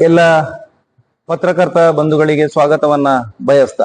ಎಲ್ಲ ಪತ್ರಕರ್ತ ಬಂಧುಗಳಿಗೆ ಸ್ವಾಗತವನ್ನ ಬಯಸ್ತ.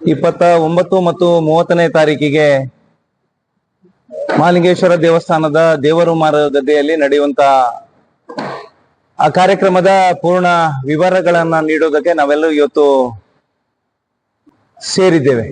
ಇಪ್ಪತ್ತ ಒಂಬತ್ತು ಮತ್ತು ಮೂವತ್ತನೇ ತಾರೀಕಿಗೆ ಮಾಲಿಂಗೇಶ್ವರ ದೇವಸ್ಥಾನದ ದೇವರು ಮಾರ ಗದ್ದೆಯಲ್ಲಿ ನಡೆಯುವಂತ ಆ ಕಾರ್ಯಕ್ರಮದ ಪೂರ್ಣ ವಿವರಗಳನ್ನ ನೀಡೋದಕ್ಕೆ ನಾವೆಲ್ಲರೂ ಇವತ್ತು ಸೇರಿದ್ದೇವೆ.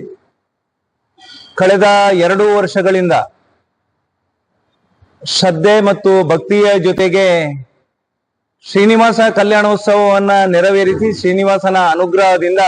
ಕಳೆದ ಎರಡು ವರ್ಷಗಳಿಂದ ಶ್ರದ್ಧೆ ಮತ್ತು ಭಕ್ತಿಯ ಜೊತೆಗೆ ಶ್ರೀನಿವಾಸ ಕಲ್ಯಾಣೋತ್ಸವವನ್ನ ನೆರವೇರಿಸಿ ಶ್ರೀನಿವಾಸನ ಅನುಗ್ರಹದಿಂದ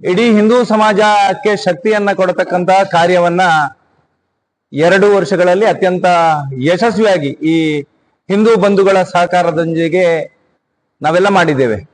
ಇಡೀ ಹಿಂದೂ ಸಮಾಜಕ್ಕೆ ಶಕ್ತಿಯನ್ನ ಕೊಡತಕ್ಕಂತ ಕಾರ್ಯವನ್ನ ಎರಡು ವರ್ಷಗಳಲ್ಲಿ ಅತ್ಯಂತ ಯಶಸ್ವಿಯಾಗಿ ಈ ಹಿಂದೂ ಬಂಧುಗಳ ಸಹಕಾರದೊಂದಿಗೆ ನಾವೆಲ್ಲ ಮಾಡಿದ್ದೇವೆ.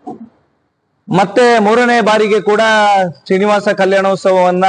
ಮತ್ತೆ ಮೂರನೇ ಬಾರಿಗೆ ಕೂಡ ಶ್ರೀನಿವಾಸ ಕಲ್ಯಾಣೋತ್ಸವವನ್ನ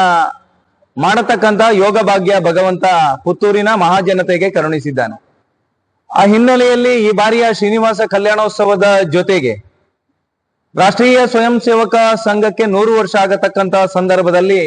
ಮಾಡತಕ್ಕಂತ ಯೋಗ ಭಾಗ್ಯ ಭಗವಂತ ಪುತ್ತೂರಿನ ಮಹಾಜನತೆಗೆ ಕರುಣಿಸಿದ್ದಾನೆ. ಆ ಹಿನ್ನೆಲೆಯಲ್ಲಿ ಈ ಬಾರಿಯ ಶ್ರೀನಿವಾಸ ಕಲ್ಯಾಣೋತ್ಸವದ ಜೊತೆಗೆ ರಾಷ್ಟ್ರೀಯ ಸ್ವಯಂ ಸೇವಕ ಸಂಘಕ್ಕೆ ನೂರು ವರ್ಷ ಆಗತಕ್ಕಂತಹ ಸಂದರ್ಭದಲ್ಲಿ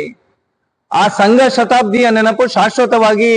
ಆ ಸಂಘ ಶತಾಬ್ದಿಯ ನೆನಪು ಶಾಶ್ವತವಾಗಿ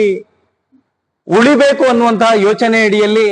ಉಳಿಬೇಕು ಅನ್ನುವಂತಹ ಯೋಚನೆ ಅಡಿಯಲ್ಲಿ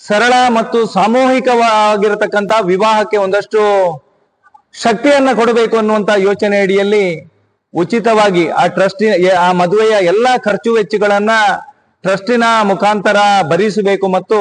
ಸರಳ ಮತ್ತು ಸಾಮೂಹಿಕವಾಗಿರತಕ್ಕಂತ ವಿವಾಹಕ್ಕೆ ಒಂದಷ್ಟು ಶಕ್ತಿಯನ್ನ ಕೊಡಬೇಕು ಅನ್ನುವಂತ ಯೋಚನೆ ಅಡಿಯಲ್ಲಿ ಉಚಿತವಾಗಿ ಆ ಟ್ರಸ್ಟಿ, ಆ ಮದುವೆಯ ಎಲ್ಲಾ ಖರ್ಚು ವೆಚ್ಚಗಳನ್ನ ಟ್ರಸ್ಟಿನ ಮುಖಾಂತರ ಭರಿಸಬೇಕು ಮತ್ತು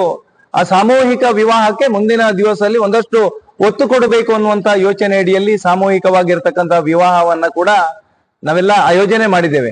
ಆ ಸಾಮೂಹಿಕ ವಿವಾಹಕ್ಕೆ ಮುಂದಿನ ದಿವಸದಲ್ಲಿ ಒಂದಷ್ಟು ಒತ್ತು ಕೊಡಬೇಕು ಅನ್ನುವಂತ ಯೋಚನೆ ಅಡಿಯಲ್ಲಿ ಸಾಮೂಹಿಕವಾಗಿರ್ತಕ್ಕಂಥ ವಿವಾಹವನ್ನ ಕೂಡ ನಾವೆಲ್ಲ ಆಯೋಜನೆ ಮಾಡಿದ್ದೇವೆ.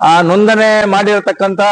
ಆ ನೋಂದಣಿ ಮಾಡಿರತಕ್ಕಂತ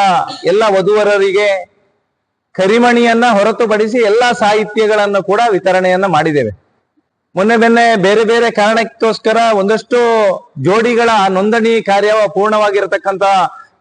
ಎಲ್ಲ ವಧುವರರಿಗೆ ಕರಿಮಣಿಯನ್ನ ಹೊರತುಪಡಿಸಿ ಎಲ್ಲಾ ಸಾಹಿತ್ಯಗಳನ್ನು ಕೂಡ ವಿತರಣೆಯನ್ನ ಮಾಡಿದ್ದೇವೆ. ಮೊನ್ನೆ ಬೆನ್ನೆ ಬೇರೆ ಬೇರೆ ಕಾರಣಕ್ಕೋಸ್ಕರ ಒಂದಷ್ಟು ಜೋಡಿಗಳ ನೋಂದಣಿ ಕಾರ್ಯ ಪೂರ್ಣವಾಗಿರತಕ್ಕಂತ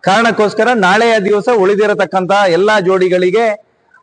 ಕಾರಣಕ್ಕೋಸ್ಕರ ನಾಳೆಯ ದಿವಸ ಉಳಿದಿರತಕ್ಕಂತಹ ಎಲ್ಲಾ ಜೋಡಿಗಳಿಗೆ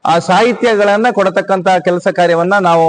ಆ ಸಾಹಿತ್ಯಗಳನ್ನ ಕೊಡತಕ್ಕಂತಹ ಕೆಲಸ ಕಾರ್ಯವನ್ನ ನಾವು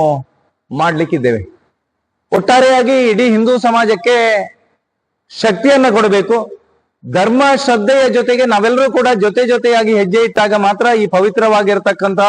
ಮಾಡ್ಲಿಕ್ಕಿದ್ದೇವೆ. ಒಟ್ಟಾರೆಯಾಗಿ ಇಡೀ ಹಿಂದೂ ಸಮಾಜಕ್ಕೆ ಶಕ್ತಿಯನ್ನ ಕೊಡಬೇಕು. ಧರ್ಮ ಶ್ರದ್ಧೆಯ ಜೊತೆಗೆ ನಾವೆಲ್ಲರೂ ಕೂಡ ಜೊತೆ ಜೊತೆಯಾಗಿ ಹೆಜ್ಜೆ ಇಟ್ಟಾಗ ಮಾತ್ರ ಈ ಪವಿತ್ರವಾಗಿರ್ತಕ್ಕಂತ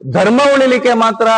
ಧರ್ಮ ಉಳಿಲಿಕ್ಕೆ ಮಾತ್ರ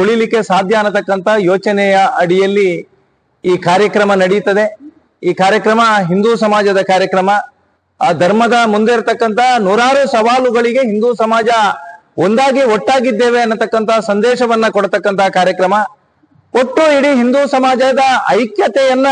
ಉಳಿಲಿಕ್ಕೆ ಸಾಧ್ಯ ಅನ್ನತಕ್ಕಂತ ಯೋಚನೆಯ ಅಡಿಯಲ್ಲಿ ಈ ಕಾರ್ಯಕ್ರಮ ನಡೆಯುತ್ತದೆ ಈ ಕಾರ್ಯಕ್ರಮ ಹಿಂದೂ ಸಮಾಜದ ಕಾರ್ಯಕ್ರಮ. ಆ ಧರ್ಮದ ಮುಂದೆ ಇರತಕ್ಕಂತ ನೂರಾರು ಸವಾಲುಗಳಿಗೆ ಹಿಂದೂ ಸಮಾಜ ಒಂದಾಗಿ ಒಟ್ಟಾಗಿದ್ದೇವೆ ಅನ್ನತಕ್ಕಂತ ಸಂದೇಶವನ್ನ ಕೊಡತಕ್ಕಂತ ಕಾರ್ಯಕ್ರಮ. ಒಟ್ಟು ಇಡೀ ಹಿಂದೂ ಸಮಾಜದ ಐಕ್ಯತೆಯನ್ನ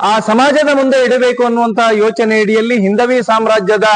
ಆ ಸಮಾಜದ ಮುಂದೆ ಇಡಬೇಕು ಅನ್ನುವಂತ ಯೋಚನೆ ಅಡಿಯಲ್ಲಿ ಹಿಂದವಿ ಸಾಮ್ರಾಜ್ಯದ,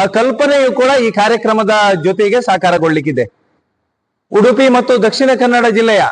ಆ ಕಲ್ಪನೆಯು ಕೂಡ ಈ ಕಾರ್ಯಕ್ರಮದ ಜೊತೆಗೆ ಸಾಕಾರಗೊಳ್ಳಿಕ್ಕಿದೆ. ಉಡುಪಿ ಮತ್ತು ದಕ್ಷಿಣ ಕನ್ನಡ ಜಿಲ್ಲೆಯ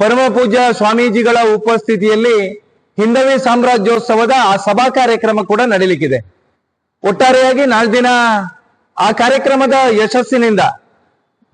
ಪರಮ ಪೂಜ್ಯ ಸ್ವಾಮೀಜಿಗಳ ಉಪಸ್ಥಿತಿಯಲ್ಲಿ ಹಿಂದವಿ ಸಾಮ್ರಾಜ್ಯೋತ್ಸವದ ಆ ಸಭಾ ಕಾರ್ಯಕ್ರಮ ಕೂಡ ನಡೀಲಿಕ್ಕಿದೆ. ಒಟ್ಟಾರೆಯಾಗಿ ನಾಲ್ದಿನ ಆ ಕಾರ್ಯಕ್ರಮದ ಯಶಸ್ಸಿನಿಂದ,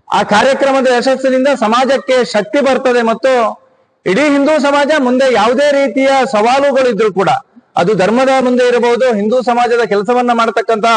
ಆ ಕಾರ್ಯಕ್ರಮದ ಯಶಸ್ಸಿನಿಂದ ಸಮಾಜಕ್ಕೆ ಶಕ್ತಿ ಬರ್ತದೆ ಮತ್ತು ಇಡೀ ಹಿಂದೂ ಸಮಾಜ ಮುಂದೆ ಯಾವುದೇ ರೀತಿಯ ಸವಾಲುಗಳಿದ್ರು ಕೂಡ, ಅದು ಧರ್ಮದ ಮುಂದೆ ಇರಬಹುದು, ಹಿಂದೂ ಸಮಾಜದ ಕೆಲಸವನ್ನ ಮಾಡತಕ್ಕಂತ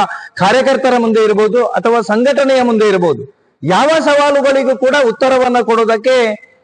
ಕಾರ್ಯಕರ್ತರ ಮುಂದೆ ಇರಬಹುದು ಅಥವಾ ಸಂಘಟನೆಯ ಮುಂದೆ ಇರಬಹುದು, ಯಾವ ಸವಾಲುಗಳಿಗೂ ಕೂಡ ಉತ್ತರವನ್ನ ಕೊಡೋದಕ್ಕೆ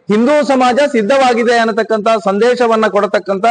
ಹಿಂದೂ ಸಮಾಜ ಸಿದ್ಧವಾಗಿದೆ ಅನ್ನತಕ್ಕಂತ ಸಂದೇಶವನ್ನ ಕೊಡತಕ್ಕಂತ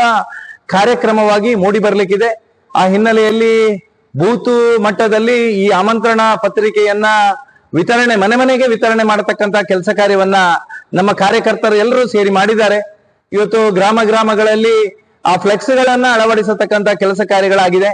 ಕಾರ್ಯಕ್ರಮವಾಗಿ ಮೂಡಿ ಬರ್ಲಿಕ್ಕಿದೆ ಆ ಹಿನ್ನೆಲೆಯಲ್ಲಿ ಬೂತು ಮಟ್ಟದಲ್ಲಿ ಈ ಆಮಂತ್ರಣ ಪತ್ರಿಕೆಯನ್ನ ವಿತರಣೆ, ಮನೆ ಮನೆಗೆ ವಿತರಣೆ ಮಾಡತಕ್ಕಂತ ಕೆಲಸ ಕಾರ್ಯವನ್ನ ನಮ್ಮ ಕಾರ್ಯಕರ್ತರು ಎಲ್ಲರೂ ಸೇರಿ ಮಾಡಿದ್ದಾರೆ. ಇವತ್ತು ಗ್ರಾಮ ಗ್ರಾಮಗಳಲ್ಲಿ ಆ ಫ್ಲೆಕ್ಸ್ ಗಳನ್ನ ಅಳವಡಿಸತಕ್ಕಂತ ಕೆಲಸ ಕಾರ್ಯಗಳಾಗಿದೆ.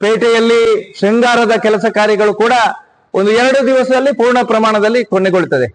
ಪೇಟೆಯಲ್ಲಿ ಶೃಂಗಾರದ ಕೆಲಸ ಕಾರ್ಯಗಳು ಕೂಡ ಒಂದು ಎರಡು ದಿವಸದಲ್ಲಿ ಪೂರ್ಣ ಪ್ರಮಾಣದಲ್ಲಿ ಕೊನೆಗೊಳ್ಳುತ್ತದೆ.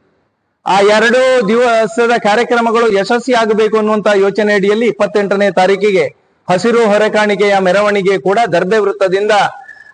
ಆ ಎರಡು ದಿವಸದ ಕಾರ್ಯಕ್ರಮಗಳು ಯಶಸ್ವಿ ಆಗಬೇಕು ಅನ್ನುವಂತ ಯೋಚನೆ ಅಡಿಯಲ್ಲಿ ಇಪ್ಪತ್ತೆಂಟನೇ ತಾರೀಕಿಗೆ ಹಸಿರು ಹೊರೆಕಾಣಿಕೆಯ ಮೆರವಣಿಗೆ ಕೂಡ ದರ್ಬೆ ವೃತ್ತದಿಂದ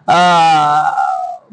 ಆ,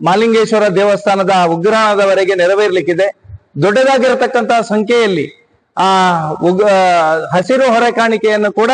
ಮಾಲಿಂಗೇಶ್ವರ ದೇವಸ್ಥಾನದ ಉಗ್ರಾಣದವರೆಗೆ ನೆರವೇರ್ಲಿಕ್ಕಿದೆ. ದೊಡ್ಡದಾಗಿರತಕ್ಕಂತಹ ಸಂಖ್ಯೆಯಲ್ಲಿ ಆ, ಉಗ್ ಹಸಿರು ಹೊರೆ ಕಾಣಿಕೆಯನ್ನು ಕೂಡ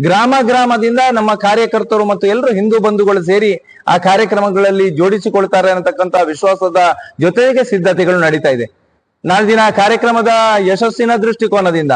ಗ್ರಾಮ ಗ್ರಾಮದಿಂದ ನಮ್ಮ ಕಾರ್ಯಕರ್ತರು ಮತ್ತು ಎಲ್ಲರೂ ಹಿಂದೂ ಬಂಧುಗಳು ಸೇರಿ ಆ ಕಾರ್ಯಕ್ರಮಗಳಲ್ಲಿ ಜೋಡಿಸಿಕೊಳ್ತಾರೆ ಅನ್ನತಕ್ಕಂತಹ ವಿಶ್ವಾಸದ ಜೊತೆಗೆ ಸಿದ್ಧತೆಗಳು ನಡೀತಾ ಇದೆ. ನಾಳೆ ದಿನ ಕಾರ್ಯಕ್ರಮದ ಯಶಸ್ಸಿನ ದೃಷ್ಟಿಕೋನದಿಂದ,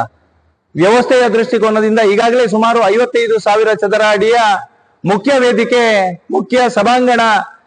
ವ್ಯವಸ್ಥೆಯ ದೃಷ್ಟಿಕೋನದಿಂದ ಈಗಾಗಲೇ ಸುಮಾರು ಐವತ್ತೈದು ಸಾವಿರ ಚದರ ಅಡಿಯ ಮುಖ್ಯ ವೇದಿಕೆ, ಮುಖ್ಯ ಸಭಾಂಗಣ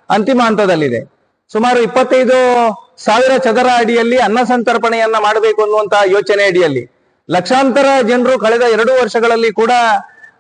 ಅಂತಿಮ ಹಂತದಲ್ಲಿದೆ. ಸುಮಾರು ಇಪ್ಪತ್ತೈದು ಸಾವಿರ ಚದರ ಅಡಿಯಲ್ಲಿ ಅನ್ನ ಸಂತರ್ಪಣೆಯನ್ನ ಮಾಡಬೇಕು ಅನ್ನುವಂತಹ ಯೋಚನೆ ಅಡಿಯಲ್ಲಿ. ಲಕ್ಷಾಂತರ ಜನರು ಕಳೆದ ಎರಡು ವರ್ಷಗಳಲ್ಲಿ ಕೂಡ,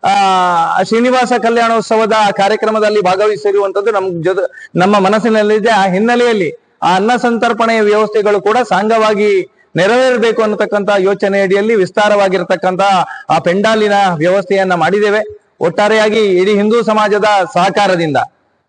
ಆ, ಶ್ರೀನಿವಾಸ ಕಲ್ಯಾಣೋತ್ಸವದ ಕಾರ್ಯಕ್ರಮದಲ್ಲಿ ಭಾಗವಹಿಸಿರುವಂತದ್ದು ನಮ್ ಜೊತೆ, ನಮ್ಮ ಮನಸ್ಸಿನಲ್ಲಿದೆ. ಆ ಹಿನ್ನೆಲೆಯಲ್ಲಿ ಆ ಅನ್ನ ಸಂತರ್ಪಣೆಯ ವ್ಯವಸ್ಥೆಗಳು ಕೂಡ ಸಾಂಗವಾಗಿ ನೆರವೇರಬೇಕು ಅನ್ನತಕ್ಕಂತ ಯೋಚನೆ ಅಡಿಯಲ್ಲಿ ವಿಸ್ತಾರವಾಗಿರತಕ್ಕಂತ ಆ ಪೆಂಡಾಲಿನ ವ್ಯವಸ್ಥೆಯನ್ನ ಮಾಡಿದ್ದೇವೆ. ಒಟ್ಟಾರೆಯಾಗಿ ಇಡೀ ಹಿಂದೂ ಸಮಾಜದ ಸಹಕಾರದಿಂದ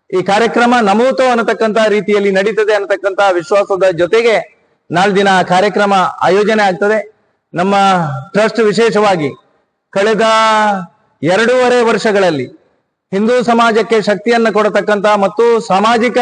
ಈ ಕಾರ್ಯಕ್ರಮ ನಮೂತು ಅನ್ನತಕ್ಕಂತ ರೀತಿಯಲ್ಲಿ ನಡೀತದೆ ಅನ್ನತಕ್ಕಂತ ವಿಶ್ವಾಸದ ಜೊತೆಗೆ ನಾಲ್ಕು ದಿನ ಕಾರ್ಯಕ್ರಮ ಆಯೋಜನೆ ಆಗ್ತದೆ. ನಮ್ಮ ಟ್ರಸ್ಟ್ ವಿಶೇಷವಾಗಿ ಕಳೆದ ಎರಡೂವರೆ ವರ್ಷಗಳಲ್ಲಿ ಹಿಂದೂ ಸಮಾಜಕ್ಕೆ ಶಕ್ತಿಯನ್ನು ಕೊಡತಕ್ಕಂತ ಮತ್ತು ಸಾಮಾಜಿಕ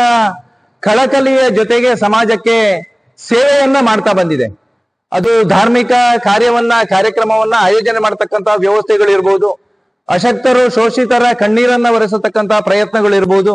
ಕಳಕಲಿಯ ಜೊತೆಗೆ ಸಮಾಜಕ್ಕೆ ಸೇವೆಯನ್ನ ಮಾಡ್ತಾ ಬಂದಿದೆ. ಅದು ಧಾರ್ಮಿಕ ಕಾರ್ಯವನ್ನ, ಕಾರ್ಯಕ್ರಮವನ್ನ ಆಯೋಜನೆ ಮಾಡತಕ್ಕಂತ ವ್ಯವಸ್ಥೆಗಳು ಇರ್ಬೋದು. ಅಶಕ್ತರು ಶೋಷಿತರ ಕಣ್ಣೀರನ್ನ ಒರೆಸತಕ್ಕಂತಹ ಪ್ರಯತ್ನಗಳು ಇರಬಹುದು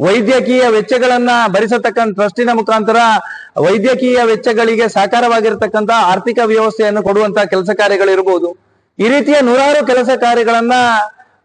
ವೈದ್ಯಕೀಯ ವೆಚ್ಚಗಳನ್ನ ಭರಿಸತಕ್ಕಂಥ ಟ್ರಸ್ಟಿನ ಮುಖಾಂತರ ವೈದ್ಯಕೀಯ ವೆಚ್ಚಗಳಿಗೆ ಸಾಕಾರವಾಗಿರತಕ್ಕಂಥ ಆರ್ಥಿಕ ವ್ಯವಸ್ಥೆಯನ್ನು ಕೊಡುವಂತಹ ಕೆಲಸ ಕಾರ್ಯಗಳಿರ್ಬೋದು. ಈ ರೀತಿಯ ನೂರಾರು ಕೆಲಸ ಕಾರ್ಯಗಳನ್ನ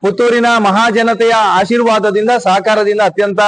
ಪುತ್ತೂರಿನ ಮಹಾಜನತೆಯ ಆಶೀರ್ವಾದದಿಂದ, ಸಹಕಾರದಿಂದ ಅತ್ಯಂತ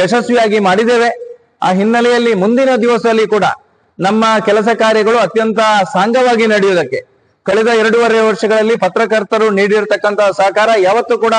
ಯಶಸ್ವಿಯಾಗಿ ಮಾಡಿದ್ದೇವೆ. ಆ ಹಿನ್ನೆಲೆಯಲ್ಲಿ ಮುಂದಿನ ದಿವಸದಲ್ಲಿ ಕೂಡ ನಮ್ಮ ಕೆಲಸ ಕಾರ್ಯಗಳು ಅತ್ಯಂತ ಸಾಂಗವಾಗಿ ನಡೆಯುವುದಕ್ಕೆ ಕಳೆದ ಎರಡೂವರೆ ವರ್ಷಗಳಲ್ಲಿ ಪತ್ರಕರ್ತರು ನೀಡಿರತಕ್ಕಂತಹ ಸಹಕಾರ ಯಾವತ್ತೂ ಕೂಡ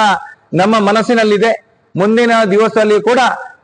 ನಮ್ಮ ಮನಸ್ಸಿನಲ್ಲಿದೆ. ಮುಂದಿನ ದಿವಸದಲ್ಲಿ ಕೂಡ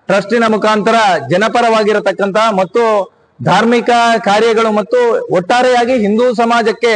ಟ್ರಸ್ಟಿನ ಮುಖಾಂತರ ಜನಪರವಾಗಿರತಕ್ಕಂತಹ ಮತ್ತು ಧಾರ್ಮಿಕ ಕಾರ್ಯಗಳು ಮತ್ತು ಒಟ್ಟಾರೆಯಾಗಿ ಹಿಂದೂ ಸಮಾಜಕ್ಕೆ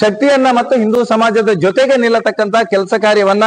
ಶಕ್ತಿಯನ್ನ ಮತ್ತು ಹಿಂದೂ ಸಮಾಜದ ಜೊತೆಗೆ ನಿಲ್ಲತಕ್ಕಂತ ಕೆಲಸ ಕಾರ್ಯವನ್ನ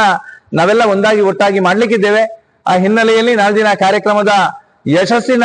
ನಾವೆಲ್ಲ ಒಂದಾಗಿ ಒಟ್ಟಾಗಿ ಮಾಡ್ಲಿಕ್ಕಿದ್ದೇವೆ. ಆ ಹಿನ್ನೆಲೆಯಲ್ಲಿ ನಾಳಿನ ಕಾರ್ಯಕ್ರಮದ ಯಶಸ್ಸಿನ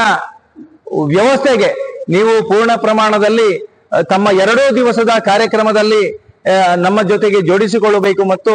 ವ್ಯವಸ್ಥೆಗೆ ನೀವು ಪೂರ್ಣ ಪ್ರಮಾಣದಲ್ಲಿ ತಮ್ಮ ಎರಡೂ ದಿವಸದ ಕಾರ್ಯಕ್ರಮದಲ್ಲಿ ನಮ್ಮ ಜೊತೆಗೆ ಜೋಡಿಸಿಕೊಳ್ಳಬೇಕು ಮತ್ತು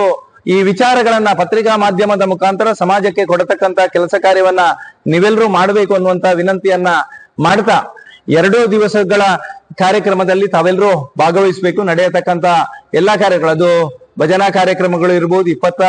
ಈ ವಿಚಾರಗಳನ್ನ ಪತ್ರಿಕಾ ಮಾಧ್ಯಮದ ಮುಖಾಂತರ ಸಮಾಜಕ್ಕೆ ಕೊಡತಕ್ಕಂತ ಕೆಲಸ ಕಾರ್ಯವನ್ನ ನೀವೆಲ್ಲರೂ ಮಾಡಬೇಕು ಅನ್ನುವಂತ ವಿನಂತಿಯನ್ನ ಮಾಡ್ತಾ, ಎರಡೂ ದಿವಸಗಳ ಕಾರ್ಯಕ್ರಮದಲ್ಲಿ ತಾವೆಲ್ಲರೂ ಭಾಗವಹಿಸಬೇಕು. ನಡೆಯತಕ್ಕಂತ ಎಲ್ಲಾ ಕಾರ್ಯಗಳು, ಅದು ಭಜನಾ ಕಾರ್ಯಕ್ರಮಗಳು ಇರ್ಬೋದು, ಇಪ್ಪತ್ತ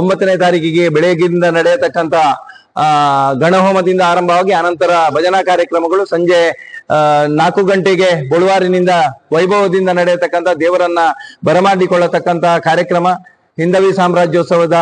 ಒಂಬತ್ತನೇ ತಾರೀಕಿಗೆ ಬೆಳಗಿನಿಂದ ನಡೆಯತಕ್ಕಂತ ಆ, ಗಣಹೋಮದಿಂದ ಆರಂಭವಾಗಿ ಅನಂತರ ಭಜನಾ ಕಾರ್ಯಕ್ರಮಗಳು ಸಂಜೆ ನಾಲ್ಕು ಗಂಟೆಗೆ ಬಳುವಾರಿನಿಂದ ವೈಭವದಿಂದ ನಡೆಯತಕ್ಕಂತ ದೇವರನ್ನ ಬರಮಾಡಿಕೊಳ್ಳತಕ್ಕಂತ ಕಾರ್ಯಕ್ರಮ, ಹಿಂದವಿ ಸಾಮ್ರಾಜ್ಯೋತ್ಸವದ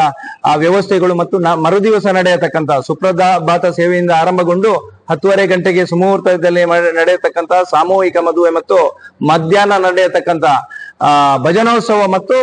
ಆ ವ್ಯವಸ್ಥೆಗಳು ಮತ್ತು ಮರುದಿವಸ ನಡೆಯತಕ್ಕಂತ ಸುಪ್ರಭಾತ ಸೇವೆಯಿಂದ ಆರಂಭಗೊಂಡು ಹತ್ತುವರೆ ಗಂಟೆಗೆ ಸುಮುಹೂರ್ತದಲ್ಲಿ ನಡೆಯತಕ್ಕಂಥ ಸಾಮೂಹಿಕ ಮದುವೆ ಮತ್ತು ಮಧ್ಯಾಹ್ನ ನಡೆಯತಕ್ಕಂತ ಆ, ಭಜನೋತ್ಸವ ಮತ್ತು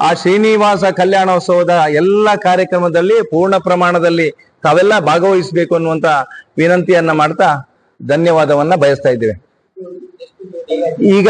ಆ ಶ್ರೀನಿವಾಸ ಕಲ್ಯಾಣೋತ್ಸವದ ಎಲ್ಲ ಕಾರ್ಯಕ್ರಮದಲ್ಲಿ ಪೂರ್ಣ ಪ್ರಮಾಣದಲ್ಲಿ ತಾವೆಲ್ಲ ಭಾಗವಹಿಸಬೇಕು ಅನ್ನುವಂತ ವಿನಂತಿಯನ್ನ ಮಾಡ್ತಾ ಧನ್ಯವಾದವನ್ನ ಬಯಸ್ತಾ ಇದ್ದೇವೆ. ಈಗ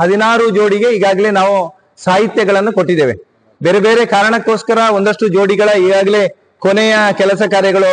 ಹದಿನಾರು ಜೋಡಿಗೆ ಈಗಾಗಲೇ ನಾವು ಸಾಹಿತ್ಯಗಳನ್ನು ಕೊಟ್ಟಿದ್ದೇವೆ. ಬೇರೆ ಬೇರೆ ಕಾರಣಕ್ಕೋಸ್ಕರ ಒಂದಷ್ಟು ಜೋಡಿಗಳ ಈಗಾಗಲೇ ಕೊನೆಯ ಕೆಲಸ ಕಾರ್ಯಗಳು,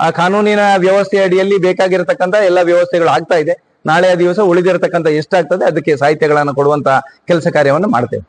ಆ ಕಾನೂನಿನ ವ್ಯವಸ್ಥೆ ಅಡಿಯಲ್ಲಿ ಬೇಕಾಗಿರತಕ್ಕಂತ ಎಲ್ಲ ವ್ಯವಸ್ಥೆಗಳು ಆಗ್ತಾ ಇದೆ. ನಾಳೆಯ ದಿವಸ ಉಳಿದಿರತಕ್ಕಂತ ಎಷ್ಟಾಗ್ತದೆ ಅದಕ್ಕೆ ಸಾಹಿತ್ಯಗಳನ್ನು ಕೊಡುವಂತ ಕೆಲಸ ಕಾರ್ಯವನ್ನು ಮಾಡ್ತೇವೆ.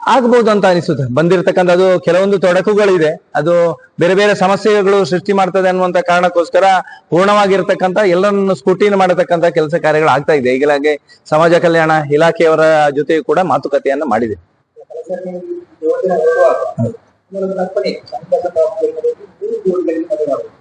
ಆಗ್ಬಹುದು ಅಂತ ಅನಿಸುತ್ತೆ. ಬಂದಿರತಕ್ಕಂಥ ಅದು ಕೆಲವೊಂದು ತೊಡಕುಗಳಿದೆ. ಅದು ಬೇರೆ ಬೇರೆ ಸಮಸ್ಯೆಗಳು ಸೃಷ್ಟಿ ಮಾಡ್ತದೆ ಅನ್ನುವಂತ ಕಾರಣಕ್ಕೋಸ್ಕರ ಪೂರ್ಣವಾಗಿರ್ತಕ್ಕಂಥ ಎಲ್ಲರನ್ನು ಸ್ಕೂಟಿನ ಮಾಡತಕ್ಕಂತ ಕೆಲಸ ಕಾರ್ಯಗಳು ಆಗ್ತಾ ಇದೆ. ಈಗಲಾಗೆ ಸಮಾಜ ಕಲ್ಯಾಣ ಇಲಾಖೆಯವರ ಜೊತೆ ಕೂಡ ಮಾತುಕತೆಯನ್ನ ಮಾಡಿದೆ.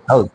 ಹೌದು.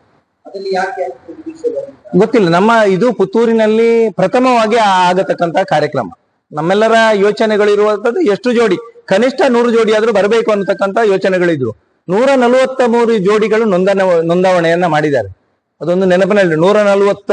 ಗೊತ್ತಿಲ್ಲ. ನಮ್ಮ ಇದು ಪುತ್ತೂರಿನಲ್ಲಿ ಪ್ರಥಮವಾಗಿ ಆಗತಕ್ಕಂತ ಕಾರ್ಯಕ್ರಮ. ನಮ್ಮೆಲ್ಲರ ಯೋಚನೆಗಳು ಇರುವಂತದ್ದು ಎಷ್ಟು ಜೋಡಿ? ಕನಿಷ್ಠ ನೂರು ಜೋಡಿ ಆದರೂ ಬರಬೇಕು ಅನ್ನತಕ್ಕಂತ ಯೋಚನೆಗಳಿದ್ವು. ನೂರ ನಲವತ್ತ ಮೂರು ಜೋಡಿಗಳು ನೋಂದಣ, ನೋಂದಾವಣೆಯನ್ನ ಮಾಡಿದ್ದಾರೆ. ಅದೊಂದು ನೆನಪಿನಲ್ಲಿ, ನೂರ ನಲವತ್ತ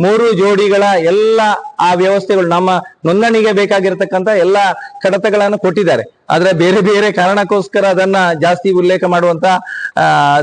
ಮೂರು ಜೋಡಿಗಳ ಎಲ್ಲ ಆ ವ್ಯವಸ್ಥೆಗಳು ನಮ್ಮ ನೋಂದಣಿಗೆ ಬೇಕಾಗಿರ್ತಕ್ಕಂತ ಎಲ್ಲ ಕಡತಗಳನ್ನು ಕೊಟ್ಟಿದ್ದಾರೆ. ಆದ್ರೆ ಬೇರೆ ಬೇರೆ ಕಾರಣಕ್ಕೋಸ್ಕರ ಅದನ್ನ ಜಾಸ್ತಿ ಉಲ್ಲೇಖ ಮಾಡುವಂತ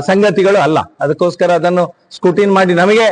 ಸಂಗತಿಗಳು ಅಲ್ಲ. ಅದಕ್ಕೋಸ್ಕರ ಅದನ್ನು ಸ್ಕೂಟಿನ್ ಮಾಡಿ ನಮಗೆ,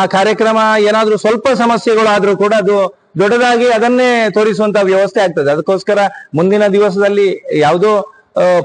ಆ ಕಾರ್ಯಕ್ರಮ ಏನಾದ್ರೂ ಸ್ವಲ್ಪ ಸಮಸ್ಯೆಗಳು ಆದ್ರೂ ಕೂಡ ಅದು ದೊಡ್ಡದಾಗಿ ಅದನ್ನೇ ತೋರಿಸುವಂತ ವ್ಯವಸ್ಥೆ ಆಗ್ತದೆ. ಅದಕ್ಕೋಸ್ಕರ ಮುಂದಿನ ದಿವಸದಲ್ಲಿ ಯಾವುದೋ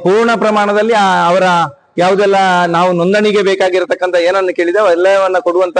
ಪೂರ್ಣ ಪ್ರಮಾಣದಲ್ಲಿ ಅವರ ಯಾವುದೆಲ್ಲ ನಾವು ನೋಂದಣಿಗೆ ಬೇಕಾಗಿರತಕ್ಕಂತ ಏನನ್ನು ಕೇಳಿದೆ ಎಲ್ಲವನ್ನ ಕೊಡುವಂತ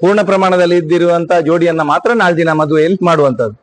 ಪೂರ್ಣ ಪ್ರಮಾಣದಲ್ಲಿ ಇದ್ದಿರುವಂತ ಜೋಡಿಯನ್ನ ಮಾತ್ರ ನಾಳೆ ದಿನ ಮದುವೆಯಲ್ಲಿ ಮಾಡುವಂತದ್ದು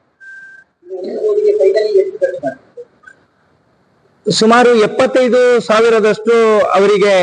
ಸುಮಾರು ಎಪ್ಪತ್ತೈದು ಸಾವಿರದಷ್ಟು ಅವರಿಗೆ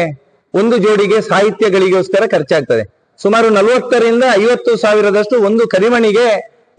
ಒಂದು ಜೋಡಿಗೆ ಸಾಹಿತ್ಯಗಳಿಗೋಸ್ಕರ ಖರ್ಚಾಗ್ತದೆ. ಸುಮಾರು ನಲವತ್ತರಿಂದ ಐವತ್ತು ಸಾವಿರದಷ್ಟು ಒಂದು ಕರಿಮಣಿಗೆ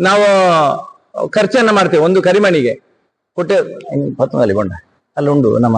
ನಾವು ಖರ್ಚನ್ನ ಮಾಡ್ತೇವೆ ಒಂದು ಕರಿಮಣಿಗೆ ಕೊಟ್ಟೆ ಪತ್ಮದಲ್ಲಿ ಬಂಡ ಉಂಡು ನಮ್ಮ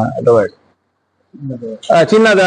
ಆ, ಚಿನ್ನದ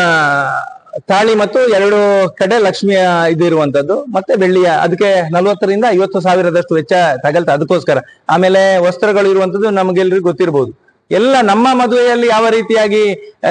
ತಾಳಿ ಮತ್ತು ಎರಡು ಕಡೆ ಲಕ್ಷ್ಮಿಯ ಇದು ಇರುವಂತದ್ದು. ಮತ್ತೆ ಬೆಳ್ಳಿಯ ಅದಕ್ಕೆ ನಲವತ್ತರಿಂದ ಐವತ್ತು ಸಾವಿರದಷ್ಟು ವೆಚ್ಚ ತಗಲ್ತ ಅದಕ್ಕೋಸ್ಕರ. ಆಮೇಲೆ ವಸ್ತ್ರಗಳು ಇರುವಂತದ್ದು ನಮಗೆಲ್ರಿಗೂ ಗೊತ್ತಿರಬಹುದು ಎಲ್ಲ ನಮ್ಮ ಮದುವೆಯಲ್ಲಿ ಯಾವ ರೀತಿಯಾಗಿ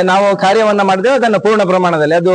ನಾವು ಕಾರ್ಯವನ್ನ ಮಾಡಿದೆವೋ ಅದನ್ನು ಪೂರ್ಣ ಪ್ರಮಾಣದಲ್ಲಿ. ಅದು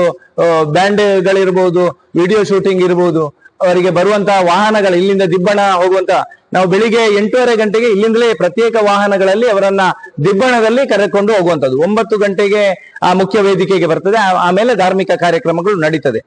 ಬ್ಯಾಂಡ್ಗಳಿರ್ಬೋದು ವಿಡಿಯೋ ಶೂಟಿಂಗ್ ಇರ್ಬೋದು ಅವರಿಗೆ ಬರುವಂತಹ ವಾಹನಗಳು ಇಲ್ಲಿಂದ ದಿಬ್ಬಣ ಹೋಗುವಂತ ನಾವು ಬೆಳಿಗ್ಗೆ ಎಂಟೂವರೆ ಗಂಟೆಗೆ ಇಲ್ಲಿಂದಲೇ ಪ್ರತ್ಯೇಕ ವಾಹನಗಳಲ್ಲಿ ಅವರನ್ನ ದಿಬ್ಬಣದಲ್ಲಿ ಕರೆಕೊಂಡು ಹೋಗುವಂತದ್ದು ಒಂಬತ್ತು ಗಂಟೆಗೆ ಆ ಮುಖ್ಯ ವೇದಿಕೆಗೆ ಬರ್ತದೆ. ಆ- ಆಮೇಲೆ ಧಾರ್ಮಿಕ ಕಾರ್ಯಕ್ರಮಗಳು ನಡೀತದೆ.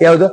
ಯಾವುದು?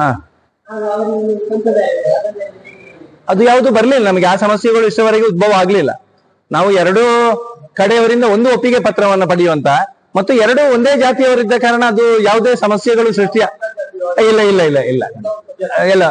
ಹಾ. ಅದು ಯಾವುದು ಬರ್ಲಿಲ್ಲ. ನಮಗೆ ಆ ಸಮಸ್ಯೆಗಳು ಇಷ್ಟವರೆಗೆ ಉದ್ಭವ ಆಗ್ಲಿಲ್ಲ. ನಾವು ಎರಡೂ ಕಡೆಯವರಿಂದ ಒಂದು ಒಪ್ಪಿಗೆ ಪತ್ರವನ್ನು ಪಡೆಯುವಂತ ಮತ್ತು ಎರಡು ಒಂದೇ ಜಾತಿಯವರಿದ್ದ ಕಾರಣ ಅದು ಯಾವುದೇ ಸಮಸ್ಯೆಗಳು ಸೃಷ್ಟಿಯ ಇಲ್ಲ ಇಲ್ಲ ಇಲ್ಲ ಇಲ್ಲ. ಇಲ್ಲ?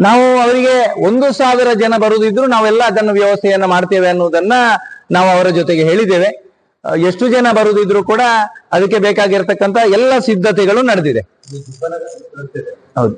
ನಾವು ಅವರಿಗೆ ಒಂದು ಸಾವಿರ ಜನ ಬರುದಿದ್ರು ನಾವೆಲ್ಲ ಅದನ್ನು ವ್ಯವಸ್ಥೆಯನ್ನ ಮಾಡ್ತೇವೆ ಅನ್ನುವುದನ್ನ ನಾವು ಅವರ ಜೊತೆಗೆ ಹೇಳಿದ್ದೇವೆ. ಎಷ್ಟು ಜನ ಬರುದಿದ್ರು ಕೂಡ ಅದಕ್ಕೆ ಬೇಕಾಗಿರ್ತಕ್ಕಂತ ಎಲ್ಲ ಸಿದ್ಧತೆಗಳು ನಡೆದಿದೆ. ಹೌದು.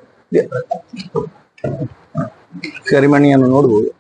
ಕರಿಮಣಿಯನ್ನು ನೋಡ್ಬೋದು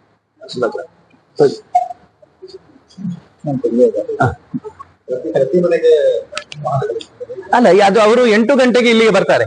ಅಲ್ಲ ಅದು ಅವರು ಎಂಟು ಗಂಟೆಗೆ ಇಲ್ಲಿಗೆ ಬರ್ತಾರೆ.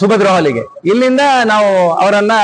ಸುಭದ್ರ ಹಾಲಿಗೆ ಇಲ್ಲಿಂದ ನಾವು ಅವರನ್ನ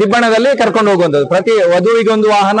ದಿಬ್ಬಣದಲ್ಲಿ ಕರ್ಕೊಂಡು ಹೋಗುವಂಥದ್ದು. ಪ್ರತಿ ವಧುವಿಗೆ ಒಂದು ವಾಹನ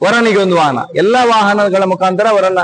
ವರನಿಗೆ ಒಂದು ವಾಹನ. ಎಲ್ಲಾ ವಾಹನಗಳ ಮುಖಾಂತರ ಅವರನ್ನ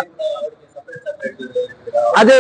ಅದೇ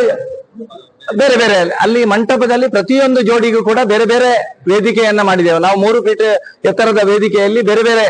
ಬೇರೆ ಬೇರೆ, ಅಲ್ಲಿ ಮಂಟಪದಲ್ಲಿ ಪ್ರತಿಯೊಂದು ಜೋಡಿಗೂ ಕೂಡ ಬೇರೆ ಬೇರೆ ವೇದಿಕೆಯನ್ನ ಮಾಡಿದ್ದೇವೆ. ನಾವು ಮೂರು ಫೀಟ್ ಎತ್ತರದ ವೇದಿಕೆಯಲ್ಲಿ ಬೇರೆ ಬೇರೆ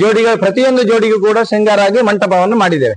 ಜೋಡಿಗಳು ಪ್ರತಿಯೊಂದು ಜೋಡಿಗೂ ಕೂಡ ಶೃಂಗಾರ ಆಗಿ ಮಂಟಪವನ್ನು ಮಾಡಿದ್ದೇವೆ.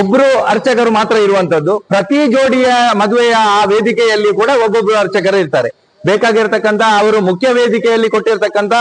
ಒಬ್ರು ಅರ್ಚಕರು ಮಾತ್ರ ಇರುವಂತದ್ದು. ಪ್ರತಿ ಜೋಡಿಯ ಮದುವೆಯ ಆ ವೇದಿಕೆಯಲ್ಲಿ ಕೂಡ ಒಬ್ಬೊಬ್ರು ಅರ್ಚಕರು ಇರ್ತಾರೆ. ಬೇಕಾಗಿರ್ತಕ್ಕಂತ ಅವರು ಮುಖ್ಯ ವೇದಿಕೆಯಲ್ಲಿ ಕೊಟ್ಟಿರ್ತಕ್ಕಂತ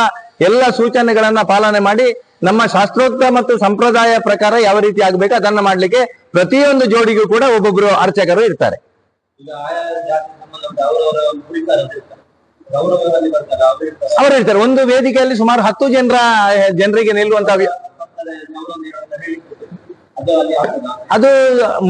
ಎಲ್ಲ ಸೂಚನೆಗಳನ್ನ ಪಾಲನೆ ಮಾಡಿ ನಮ್ಮ ಶಾಸ್ತ್ರೋಕ್ತ ಮತ್ತು ಸಂಪ್ರದಾಯ ಪ್ರಕಾರ ಯಾವ ರೀತಿ ಆಗ್ಬೇಕು ಅದನ್ನ ಮಾಡ್ಲಿಕ್ಕೆ ಪ್ರತಿಯೊಂದು ಜೋಡಿಗೂ ಕೂಡ ಒಬ್ಬೊಬ್ರು ಅರ್ಚಕರು ಇರ್ತಾರೆ. ಅವ್ರು ಇರ್ತಾರೆ. ಒಂದು ವೇದಿಕೆಯಲ್ಲಿ ಸುಮಾರು ಹತ್ತು ಜನರ ಜನರಿಗೆ ನಿಲ್ಲುವಂತ ಅದು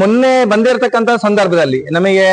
ಮೊನ್ನೆ ಬಂದಿರತಕ್ಕಂತ ಸಂದರ್ಭದಲ್ಲಿ ನಮಗೆ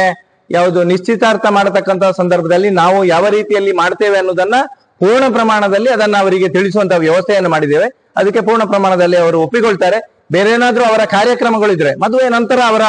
ಯಾವುದು ನಿಶ್ಚಿತಾರ್ಥ ಮಾಡತಕ್ಕಂತ ಸಂದರ್ಭದಲ್ಲಿ ನಾವು ಯಾವ ರೀತಿಯಲ್ಲಿ ಮಾಡ್ತೇವೆ ಅನ್ನೋದನ್ನ ಪೂರ್ಣ ಪ್ರಮಾಣದಲ್ಲಿ ಅದನ್ನ ಅವರಿಗೆ ತಿಳಿಸುವಂತ ವ್ಯವಸ್ಥೆಯನ್ನು ಮಾಡಿದ್ದೇವೆ. ಅದಕ್ಕೆ ಪೂರ್ಣ ಪ್ರಮಾಣದಲ್ಲಿ ಅವರು ಒಪ್ಪಿಕೊಳ್ತಾರೆ. ಬೇರೆ ಏನಾದರೂ ಅವರ ಕಾರ್ಯಕ್ರಮಗಳಿದ್ರೆ ಮದುವೆ ನಂತರ ಅವರ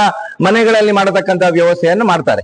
ಮನೆಗಳಲ್ಲಿ ಮಾಡತಕ್ಕಂತಹ ವ್ಯವಸ್ಥೆಯನ್ನು ಮಾಡ್ತಾರೆ.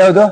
ಯಾವುದು?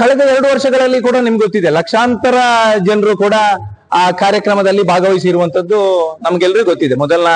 ಕಳೆದ ಎರಡು ವರ್ಷಗಳಲ್ಲಿ ಕೂಡ ನಿಮ್ಗೆ ಗೊತ್ತಿದೆ, ಲಕ್ಷಾಂತರ ಜನರು ಕೂಡ ಆ ಕಾರ್ಯಕ್ರಮದಲ್ಲಿ ಭಾಗವಹಿಸಿರುವಂತದ್ದು ನಮ್ಗೆಲ್ರಿಗೂ ಗೊತ್ತಿದೆ. ಮೊದಲ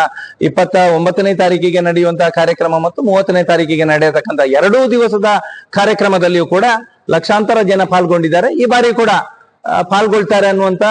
ಇಪ್ಪತ್ತ ಒಂಬತ್ತನೇ ತಾರೀಕಿಗೆ ನಡೆಯುವಂತಹ ಕಾರ್ಯಕ್ರಮ ಮತ್ತು ಮೂವತ್ತನೇ ತಾರೀಕಿಗೆ ನಡೆಯತಕ್ಕಂತ ಎರಡೂ ದಿವಸದ ಕಾರ್ಯಕ್ರಮದಲ್ಲಿಯೂ ಕೂಡ ಲಕ್ಷಾಂತರ ಜನ ಪಾಲ್ಗೊಂಡಿದ್ದಾರೆ. ಈ ಬಾರಿ ಕೂಡ ಪಾಲ್ಗೊಳ್ತಾರೆ ಅನ್ನುವಂತ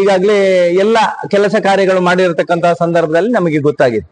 ಈಗಾಗಲೇ ಎಲ್ಲ ಕೆಲಸ ಕಾರ್ಯಗಳು ಮಾಡಿರತಕ್ಕಂತಹ ಸಂದರ್ಭದಲ್ಲಿ ನಮಗೆ ಗೊತ್ತಾಗಿದೆ.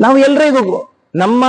ನಾವು ಎಲ್ರಿಗೂ, ನಮ್ಮ,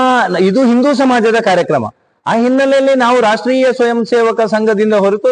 ಇದು ಹಿಂದೂ ಸಮಾಜದ ಕಾರ್ಯಕ್ರಮ. ಆ ಹಿನ್ನೆಲೆಯಲ್ಲಿ ನಾವು ರಾಷ್ಟ್ರೀಯ ಸ್ವಯಂ ಸೇವಕ ಸಂಘದಿಂದ ಹೊರತು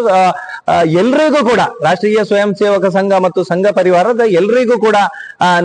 ಎಲ್ರಿಗೂ ಕೂಡ ರಾಷ್ಟ್ರೀಯ ಸ್ವಯಂ ಸೇವಕ ಸಂಘ ಮತ್ತು ಸಂಘ ಪರಿವಾರದ ಎಲ್ರಿಗೂ ಕೂಡ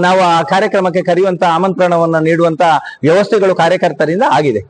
ನಾವು ಆ ಕಾರ್ಯಕ್ರಮಕ್ಕೆ ಕರೆಯುವಂತ ಆಮಂತ್ರಣವನ್ನ ನೀಡುವಂತ ವ್ಯವಸ್ಥೆಗಳು ಕಾರ್ಯಕರ್ತರಿಂದ ಆಗಿದೆ.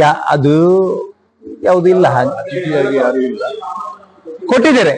ಯಾ ಅದು ಯಾವುದು ಇಲ್ಲ ಹಾಗೆ ಕೊಟ್ಟಿದ್ದಾರೆ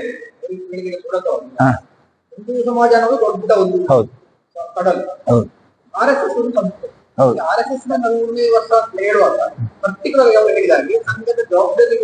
ಹಿಂದೂ ಹೌದು. ಆರ್ ಎಸ್ ಎಸ್ ಒಂದು ಸಂಸ್ಥೆ ಹೌದು. ಆರ್ ಎಸ್ ಎಸ್ನ ನೂರನೇ ವರ್ಷ ಅಂತ ಹೇಳುವಾಗ ಪರ್ಟಿಕ್ಯುಲರ್ ಸಂಘದ ಜವಾಬ್ದಾರಿ.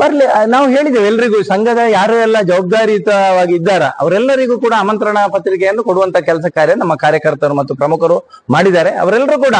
ಬರ್ಲಿ ನಾವು ಹೇಳಿದ್ದೇವೆ ಎಲ್ರಿಗೂ ಸಂಘದ ಯಾರು ಎಲ್ಲ ಜವಾಬ್ದಾರಿಯುತವಾಗಿ ಇದ್ದಾರ ಅವರೆಲ್ಲರಿಗೂ ಕೂಡ ಆಮಂತ್ರಣ ಪತ್ರಿಕೆಯನ್ನು ಕೊಡುವಂತ ಕೆಲಸ ಕಾರ್ಯ ನಮ್ಮ ಕಾರ್ಯಕರ್ತರು ಮತ್ತು ಪ್ರಮುಖರು ಮಾಡಿದ್ದಾರೆ. ಅವರೆಲ್ಲರೂ ಕೂಡ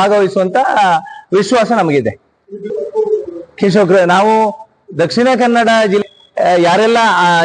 ಭಾಗವಹಿಸುವಂತ ವಿಶ್ವಾಸ ನಮಗಿದೆ. ಕಿಶೋರ್ ನಾವು ದಕ್ಷಿಣ ಕನ್ನಡ ಜಿಲ್ಲೆ ಯಾರೆಲ್ಲ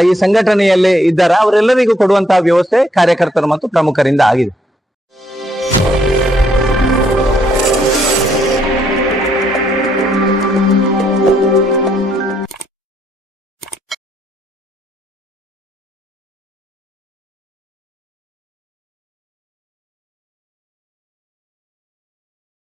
ಈ ಸಂಘಟನೆಯಲ್ಲಿ ಇದ್ದಾರ ಅವರೆಲ್ಲರಿಗೂ ಕೊಡುವಂತಹ ವ್ಯವಸ್ಥೆ ಕಾರ್ಯಕರ್ತರು ಮತ್ತು ಪ್ರಮುಖರಿಂದ ಆಗಿದೆ.